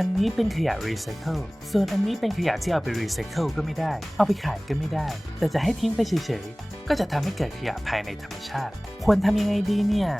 อันนี้เป็นขยะรีไซเคิล ส่วนอันนี้เป็นขยะที่เอาไปรีไซเคิลก็ไม่ได้ เอาไปขายก็ไม่ได้ แต่จะให้ทิ้งไปเฉยๆ ก็จะทำให้เกิดขยะภายในธรรมชาติ ควรทำยังไงดีเนี่ย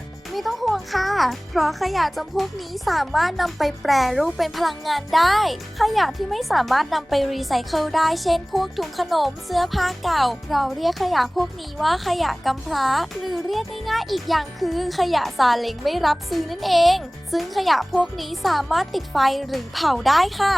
องค่ะ เพราะขยะจำพวกนี้สามารถนำไปแปรรูปเป็นพลังงานได้ ขยะที่ไม่สามารถนำไปรีไซเคิลได้เช่น พวกถุงขนมเสื้อผ้าเก่า เราเรียกขยะพวกนี้ว่าขยะกำพร้า หรือเรียกง่ายๆอีกอย่างคือ ขยะซาเล้งไม่รับซื้อนั่นเอง ซึ่งขยะพวกนี้สามารถติดไฟหรือเผาได้ค่ะ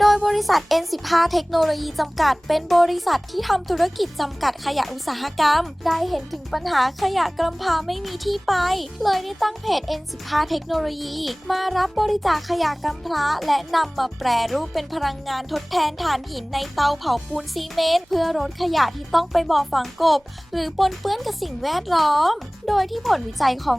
โดยบริษัท N15 เทคโนโลยีจำกัด เป็นบริษัทที่ทำธุรกิจจำกัดขยะอุตสาหกรรม ได้เห็นถึงปัญหาขยะกำพร้าไม่มีที่ไป เลยได้ตั้งเพจ N15 เทคโนโลยี มารับบริจาคขยะกำพร้า และนำมาแปรรูปเป็นพลังงานทดแทนถ่านหินในเตาเผาปูนซีเมนต์เพื่อลดขยะที่ต้องไปบ่อฝังกบ หรือปนเปื้อนกับสิ่งแวดล้อม โดยที่ผลวิจัยของ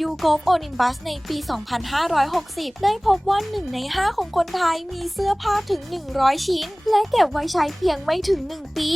YouGov Olympus ในปี 2560 ได้พบว่า1ใน 5 ของคนไทยมีเสื้อผ้าถึง100 ชิ้น และเก็บไว้ใช้เพียงไม่ถึง 1 ปี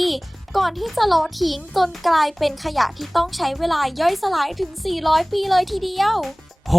ก่อนที่จะโลทิ้งจนกลายเป็นขยะที่ต้องใช้เวลาย่อยสลายถึง 400 ปีเลยทีเดียว โห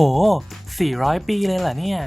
400 ปีเลยเหรอเนี่ย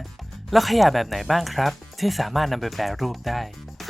แล้วขยะแบบไหนบ้างครับ ที่สามารถนำไปแปรรูปได้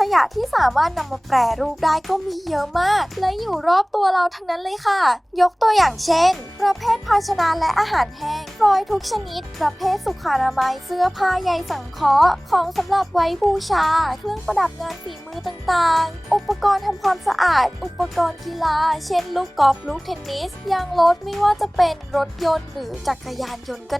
ขยะที่สามารถนำมาแปรรูปได้ก็มีเยอะมาก และอยู่รอบตัวเราทั้งนั้นเลยค่ะ ยกตัวอย่างเช่น ประเภทภาชนะและอาหารแห้งฟลอยทุกชนิด ประเภทสุขานามัยเสื้อผ้าใยสังเคราะห์ของสำหรับไว้บูชา เครื่องประดับงานฝีมือต่างๆ อุปกรณ์ทำความสะอาด อุปกรณ์กีฬา เช่น ลูกกอล์ฟลูกเทนนิสยางรถไม่ว่าจะเป็นรถยนต์หรือจักรยานยนต์ก็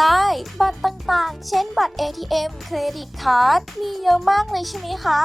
ได้ บัตรต่างๆ เช่นบัตร ATM เครดิตการ์ดมีเยอะมากเลยใช่ไหมคะ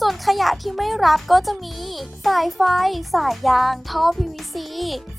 ส่วนขยะที่ไม่รับก็จะมี สายไฟ สายยาง ท่อ PVC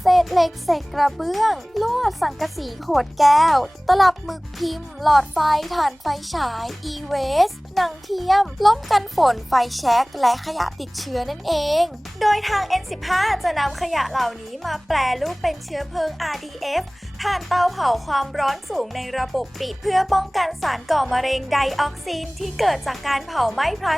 เศษเหล็ก เศษกระเบื้อง ลวดสังกะสีขวดแก้ว ตลับหมึกพิมพ์ หลอดไฟถ่านไฟฉาย e-waste หนังเทียมล่มกันฝน ไฟแช็ก และขยะติดเชื้อนั่นเอง โดยทาง N15 จะนำขยะเหล่านี้มาแปรรูปเป็นเชื้อเพลิง RDF ผ่านเตาเผาความร้อนสูงในระบบปิด เพื่อป้องกันสารก่อมะเร็งไดออกซินที่เกิดจากการเผาไหม้พลา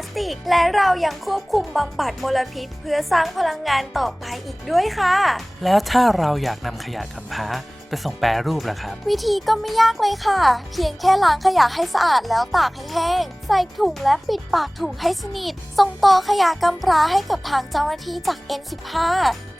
สติก และเรายังควบคุมบำบัดมลพิษเพื่อสร้างพลังงานต่อไปอีกด้วยค่ะ แล้วถ้าเราอยากนำขยะกำพร้าไปส่งแปรรูปล่ะครับ วิธีก็ไม่ยากเลยค่ะ เพียงแค่ล้างขยะให้สะอาดแล้วตากให้แห้ง ใส่ถุงและปิดปากถุงให้สนิท ส่งต่อขยะกำพร้าให้กับทางเจ้าหน้าที่จาก N15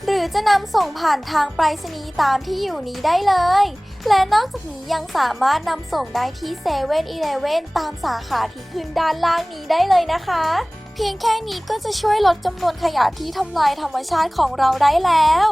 หรือจะนำส่งผ่านทางไปรษณีย์ตามที่อยู่นี้ได้เลย และนอกจากนี้ยังสามารถนำส่งได้ที่เซเว่นอีเลเว่นตามสาขาที่ขึ้นด้านล่างนี้ได้เลยนะคะ เพียงแค่นี้ก็จะช่วยลดจำนวนขยะที่ทำลายธรรมชาติของเราได้แล้ว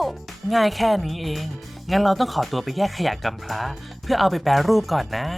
ง่ายแค่นี้เอง งั้นเราต้องขอตัวไปแยกขยะกำพร้า เพื่อเอาไปแปรรูปก่อนนะ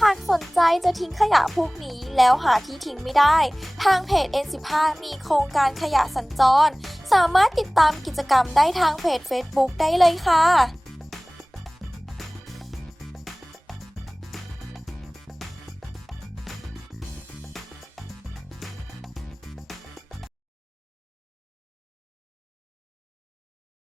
หากสนใจจะทิ้งขยะพวกนี้แล้วหาที่ทิ้งไม่ได้ ทางเพจ N15 มีโครงการขยะสัญจร สามารถติดตามกิจกรรมได้ทางเพจ Facebook ได้เลยค่ะ